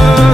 love.